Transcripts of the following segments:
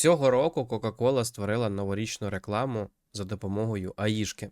Цього року Coca-Cola створила новорічну рекламу за допомогою АІшки.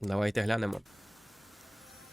Давайте глянемо.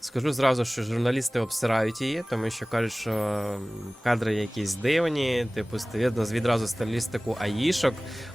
Скажу зразу, що журналісти обсирають її, тому що кажуть, що кадри якісь дивні, типу, видно відразу стилістику аїшок,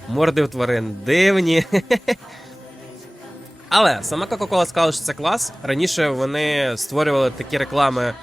морди в тварин дивні. Але сама Coca-Cola сказала, що це клас. Раніше вони створювали такі реклами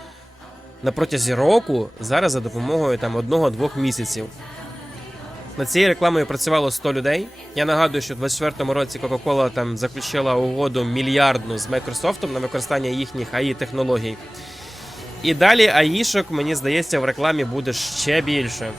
на протязі року, зараз за допомогою там одного-двох місяців. Над цією рекламою працювало 100 людей. Я нагадую, що в 24-му році Coca-Cola там заключила угоду мільярдну з Microsoft на використання їхніх AI технологій. І далі аїшок, мені здається, в рекламі буде ще більше.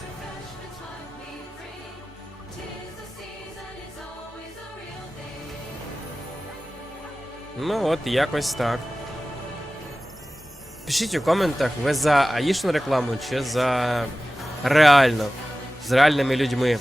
Ну от, якось так. Пишіть у коментах, ви за аїшну рекламу чи за реально, з реальними людьми.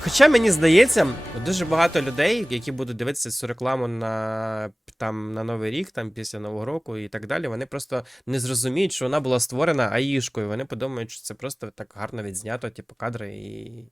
Хоча мені здається, дуже багато людей, які будуть дивитися цю рекламу на, там, на Новий рік, там, після Нового року і так далі, вони просто не зрозуміють, що вона була створена аїшкою. Вони подумають, що це просто так гарно відзнято, типу, кадри і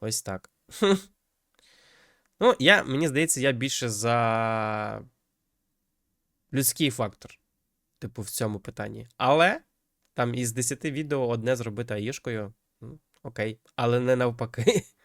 ось так. Ну, я, мені здається, я більше за людський фактор, типу, в цьому питанні. Але там із 10 відео одне зробити аїшкою. Окей, але не навпаки.